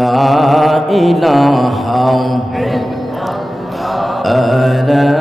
ইলাহা لا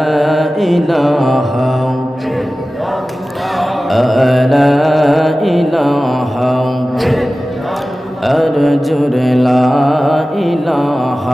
إله لا إله أرجر لا إله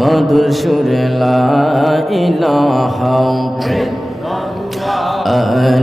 মধুর সুরে লা ইলাহা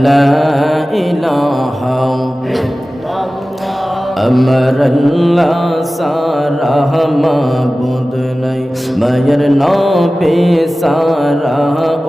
লা ইলাহা আমার আল্লাহ সারা মাবুদ নাই মায়ের নবে সারা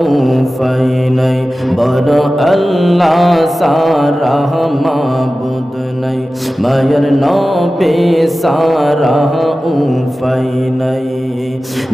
উফাই নাই বড় আল্লাহ সারা মাবুদ নাই মায়ের নবে সারা উফাই নাই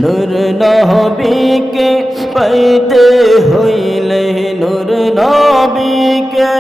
নূর নবিকে পাইতে হইলে নূর নবিকে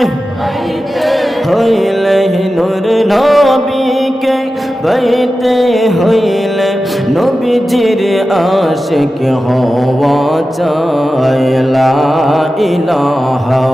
হইলে নূর নবীকে বইতে হইলে নবীজির আশিক হওয়া চায় লা ইলাহা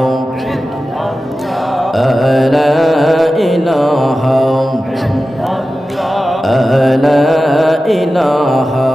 লা ইলাহা লা ইলাহা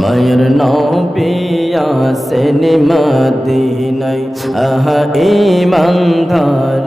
মায়ের নবিয়া সেনিমাদিনাই আহা ইমানধারের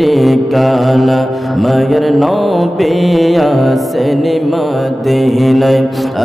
ঠিকানা মায়ের নবিয়া সেনিমাদিনাই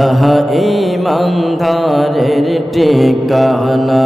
আহা ইমানধারের ঠিকানা।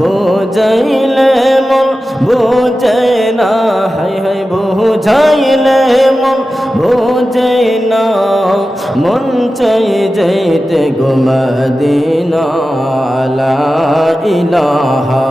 বুঝাইলে মন বুঝে না হাই হাই বুঝাইলে মন বুঝে না। মন চাই যাইতে গো মদিনা লা ইলাহা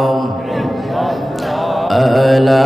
লা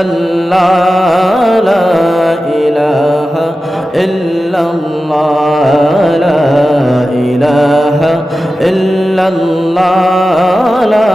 ইল্লাল্লাহ লা ইলাহা ইল্লাল্লাহ লা ইলাহা ইল্লাল্লাহ লা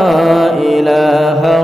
ইলাহা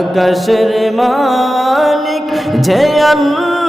আকাশের মালিক যে আল্লাহ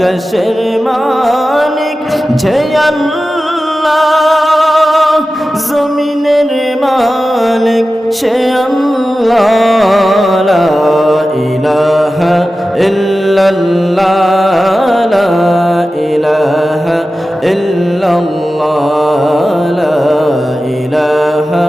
আকাশের মালিক যে আল্লাহ। জমিনের মালিক, সে আল্লাহ। ইলাহা ইল্লাল্লাহ ইলাহা ইল্লাল্লাহ ইলাহা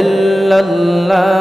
ইল্লাল্লাহ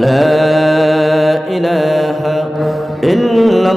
لا